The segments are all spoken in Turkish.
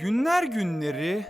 Günler günleri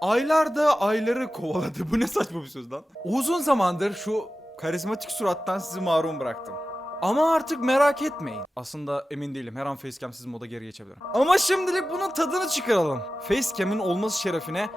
Aylar da ayları kovaladı. Bu ne saçma bir söz lan. Uzun zamandır şu karizmatik surattan sizi mahrum bıraktım. Ama artık merak etmeyin. Aslında emin değilim. Her an facecam siz moda geri geçebilirim. Ama şimdilik bunun tadını çıkaralım. Facecam'in olması şerefine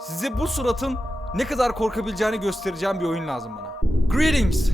size bu suratın ne kadar korkabileceğini göstereceğim bir oyun lazım bana. Greetings.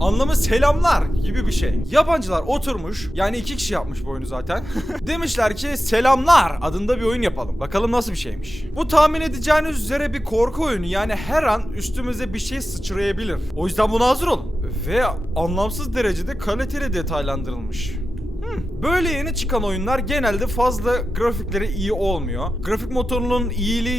Anlamı selamlar gibi bir şey. Yabancılar oturmuş, yani iki kişi yapmış bu oyunu zaten. Demişler ki selamlar adında bir oyun yapalım. Bakalım nasıl bir şeymiş. Bu tahmin edeceğiniz üzere bir korku oyunu. Yani her an üstümüze bir şey sıçrayabilir. O yüzden buna hazır olun. Ve anlamsız derecede kaliteli detaylandırılmış. Hmm, Böyle yeni çıkan oyunlar genelde fazla grafikleri iyi olmuyor. Grafik motorunun iyiliği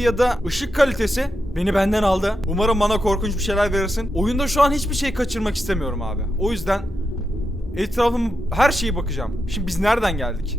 ya da ışık kalitesi beni benden aldı. Umarım bana korkunç bir şeyler verirsin. Oyunda şu an hiçbir şey kaçırmak istemiyorum abi. O yüzden etrafım her şeyi bakacağım. Şimdi biz nereden geldik?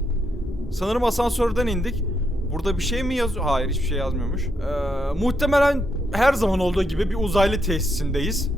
Sanırım asansörden indik. Burada bir şey mi yazıyor? Hayır hiçbir şey yazmıyormuş. Ee, muhtemelen her zaman olduğu gibi bir uzaylı tesisindeyiz.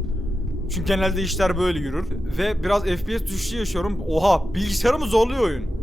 Çünkü genelde işler böyle yürür. Ve biraz FPS düşüşü yaşıyorum. Oha bilgisayarımı zorluyor oyun.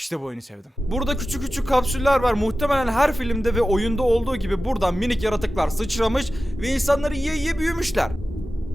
İşte bu oyunu sevdim. Burada küçük küçük kapsüller var. Muhtemelen her filmde ve oyunda olduğu gibi buradan minik yaratıklar sıçramış ve insanları yiye yiye büyümüşler.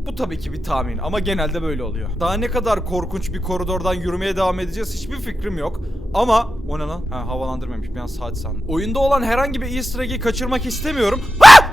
Bu tabii ki bir tahmin ama genelde böyle oluyor. Daha ne kadar korkunç bir koridordan yürümeye devam edeceğiz hiçbir fikrim yok. Ama o ne lan? Ha havalandırmamış bir an saat sandım. Oyunda olan herhangi bir easter egg'i kaçırmak istemiyorum. Ha!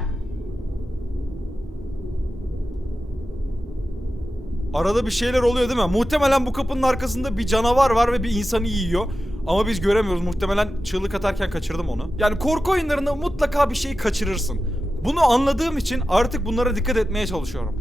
Arada bir şeyler oluyor değil mi? Muhtemelen bu kapının arkasında bir canavar var ve bir insanı yiyor. Ama biz göremiyoruz. Muhtemelen çığlık atarken kaçırdım onu. Yani korku oyunlarında mutlaka bir şey kaçırırsın. Bunu anladığım için artık bunlara dikkat etmeye çalışıyorum.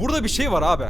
Burada bir şey var abi.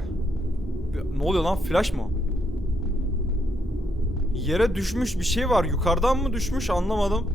Ne oluyor lan? Flash mı? Yere düşmüş bir şey var. Yukarıdan mı düşmüş anlamadım.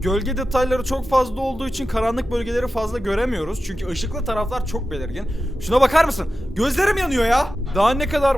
Gölge detayları çok fazla olduğu için karanlık bölgeleri fazla göremiyoruz. Çünkü ışıklı taraflar çok belirgin. Şuna bakar mısın? Gözlerim yanıyor ya. Daha ne kadar...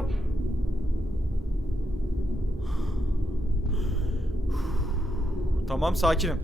Tamam sakinim.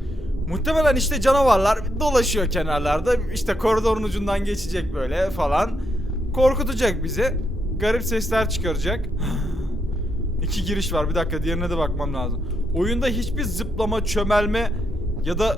Muhtemelen işte canavarlar dolaşıyor kenarlarda. İşte koridorun ucundan geçecek böyle falan. Korkutacak bizi. Garip sesler çıkaracak. İki giriş var. Bir dakika diğerine de bakmam lazım. Oyunda hiçbir zıplama, çömelme ya da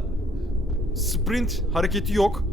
sprint hareketi yok.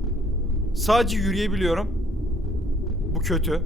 Sadece yürüyebiliyorum. Bu kötü.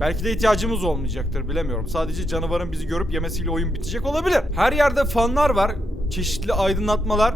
Belki de ihtiyacımız olmayacaktır bilemiyorum. Sadece canavarın bizi görüp yemesiyle oyun bitecek olabilir. Her yerde fanlar var. Çeşitli aydınlatmalar.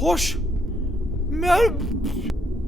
Hoş. Mer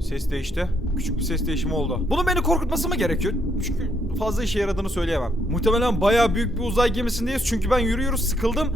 Ses değişti. Küçük bir ses değişimi oldu. Bunun beni korkutması mı gerekiyor? Çünkü fazla işe yaradığını söyleyemem. Muhtemelen bayağı büyük bir uzay gemisindeyiz. Çünkü ben yürüyoruz sıkıldım.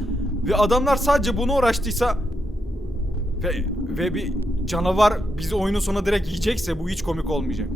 Ve adamlar sadece bunu uğraştıysa... Ve, ve bir canavar bizi oyunun sonuna direkt yiyecekse bu hiç komik olmayacak.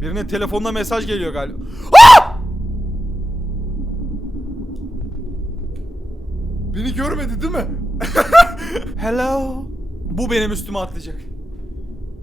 Birinin telefonuna mesaj geliyor galiba. Ah! Beni görmedi değil mi? Hello. Bu benim üstüme atlayacak.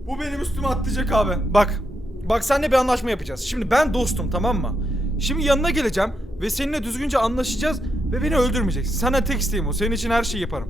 Bu benim üstüme atlayacak abi. Bak. Bak seninle bir anlaşma yapacağız. Şimdi ben dostum tamam mı? Şimdi yanına geleceğim ve seninle düzgünce anlaşacağız ve beni öldürmeyeceksin. Sana tek isteğim o. Senin için her şeyi yaparım.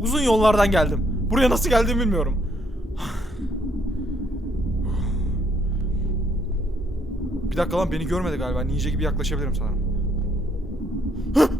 Uzun yollardan geldim. Buraya nasıl geldiğimi bilmiyorum. Bir dakika lan beni görmedi galiba. Ninja gibi yaklaşabilirim sanırım.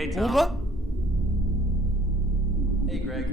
Hey, Tom. oldu lan? Hey, Greg.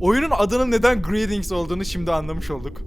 Oyunun adının neden Greetings olduğunu şimdi anlamış olduk.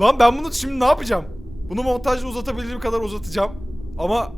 Lan ben bunu şimdi ne yapacağım? Bunu montajla uzatabildiğim kadar uzatacağım. Ama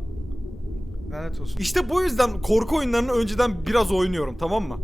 lanet olsun. İşte bu yüzden korku oyunlarını önceden biraz oynuyorum tamam mı?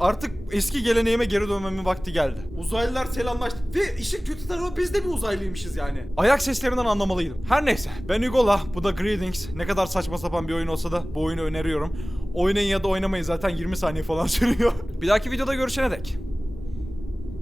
Artık eski geleneğime geri dönmemin vakti geldi. Uzaylılar selamlaştı. Ve işin kötü tarafı biz de bir uzaylıymışız yani. Ayak seslerinden anlamalıydım. Her neyse. Ben Hugo'la. Bu da Greetings. Ne kadar saçma sapan bir oyun olsa da bu oyunu öneriyorum. Oynayın ya da oynamayın zaten 20 saniye falan sürüyor. bir dahaki videoda görüşene dek.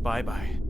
Bye bye.